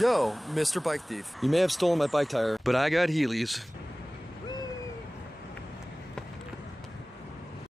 Yo, Mr. Bike Thief. You may have stolen my bike tire, but I got Heelys.